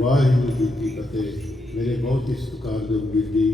ਵਾਹਿਗੁਰੂ ਜੀ ਕੀ ਫਤਿਹ। ਮੇਰੇ ਬਹੁਤ ਹੀ ਸਤਿਕਾਰਯੋਗ ਵੀਰ ਜੀ,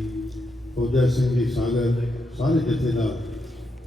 ਫੌਜਾ ਸਿੰਘ ਜੀ, ਸਾਗਰ, ਸਾਰੇ ਜਥੇਦਾਰ,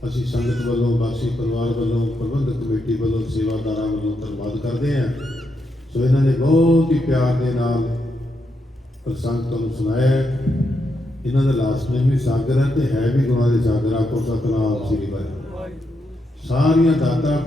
ਅਸੀਂ ਸੰਗਤ ਵੱਲੋਂ, ਵਾਸੀ ਪਰਿਵਾਰ ਵੱਲੋਂ, ਪ੍ਰਬੰਧਕ ਕਮੇਟੀ ਵੱਲੋਂ, ਸੇਵਾਦਾਰਾਂ ਵੱਲੋਂ ਧੰਨਵਾਦ ਕਰਦੇ ਹਾਂ। ਸੋ ਇਹਨਾਂ ਨੇ ਬਹੁਤ ਹੀ ਪਿਆਰ ਦੇ ਨਾਲ ਪ੍ਰਸੰਗ ਤੁਹਾਨੂੰ ਸੁਣਾਇਆ ਇਹਨਾਂ ਦਾ ਲਾਸਟ ਨੇਮ ਵੀ ਸਾਗਰ ਹੈ ਤੇ ਹੈ ਵੀ ਗੁਣਾਂ ਦੇ ਸਾਗਰ, ਆਪੋ ਸਤਨਾਮ ਸ੍ਰੀ ਵਾਹਿਗੁਰੂ। ਸਾਰੀਆਂ ਦਾਤਾ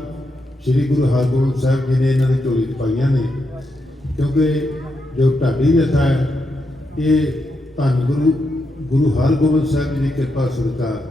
ਸ੍ਰੀ ਗੁਰੂ ਹਰਗੋਬਿੰਦ ਸਾਹਿਬ ਜੀ ਨੇ ਇਹਨਾਂ ਦੀ ਝੋਲੀ 'ਚ ਪਾਈਆਂ ਨੇ, ਕਿਉਂਕਿ ਜੋ ਢਾਡੀ ਜਥਾ ਹੈ, ਇਹ ਧੰਨ ਗੁਰੂ ਗੁਰੂ ਹਰਗੋਬਿੰਦ ਸਾਹਿਬ ਜੀ ਦੀ ਕਿਰਪਾ ਸਦਕਾ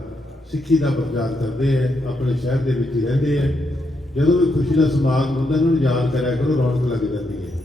ਸਿੱਖੀ ਦਾ ਪ੍ਰਚਾਰ ਕਰਦੇ ਹੈ ਆਪਣੇ ਸ਼ਹਿਰ ਦੇ ਵਿੱਚ ਹੀ ਰਹਿੰਦੇ ਹੈ ਜਦੋਂ ਵੀ ਖੁਸ਼ੀ ਦਾ ਸਮਾਗਮ ਹੁੰਦਾ ਇਹਨਾਂ ਨੂੰ ਯਾਦ ਕਰਿਆ ਕਰੋ, ਰੌਣਕ ਲੱਗ ਜਾਂਦੀ ਹੈ।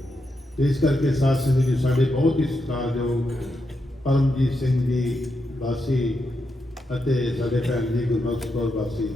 ਤੇ ਇਸ ਕਰਕੇ ਸਾਧ ਸੰਗਤ ਜੀ ਸਾਡੇ ਬਹੁਤ ਹੀ ਸਤਿਕਾਰਯੋਗ ਪਰਮਜੀਤ ਸਿੰਘ ਜੀ ਵਾਸੀ ਅਤੇ ਸਾਡੇ ਭੈਣ ਜੀ ਗੁਰਬਖਸ਼ ਕੌਰ ਵਾਸੀ,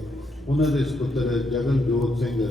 ਉਹਨਾਂ ਦੇ ਸੁਪੁੱਤਰ ਜਗਨਜੋਤ ਸਿੰਘ,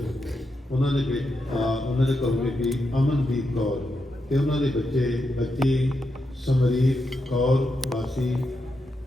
ਉਹਨਾਂ ਦੇ ਬੇ- ਉਹਨਾਂ ਦੇ ਘਰ ਬੇਟੀ ਅਮਨਦੀਪ ਕੌਰ ਤੇ ਉਹਨਾਂ ਦੇ ਬੱਚੇ, ਬੱਚੀ ਸਮਰੀਤ ਕੌਰ, ਵਾਸੀ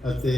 ਅਤੇ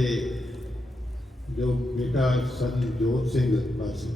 ਜੋ ਬੇਟਾ ਸੰਜੋਤ ਸਿੰਘ ਵਾਸੀ।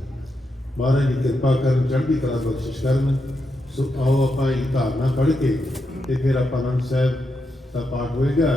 ਮਹਾਰਾਜ ਦੀ ਕਿਰਪਾ ਕਰਨ, ਚੜ੍ਹਦੀ ਕਲਾ ਬਖਸ਼ਿਸ਼ ਕਰਨ। ਸੋ ਆਓ ਆਪਾਂ ਇਹ ਧਾਰਨਾ ਪੜ੍ਹ ਕੇ ਤੇ ਫਿਰ ਆਪਾਂ ਆਨੰਦ ਸਾਹਿਬ ਦਾ ਪਾਠ ਹੋਏਗਾ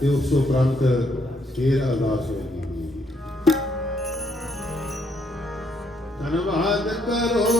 ਤੇ ਉਸ ਤੋਂ ਉਪਰੰਤ ਫੇਰ ਅਰਦਾਸ ਹੋਏਗੀ। ਧੰਨਵਾਦ ਕਰੋ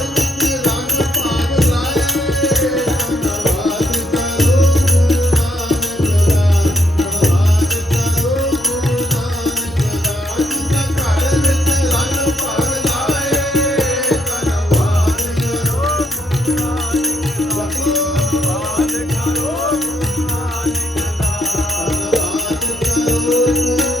Música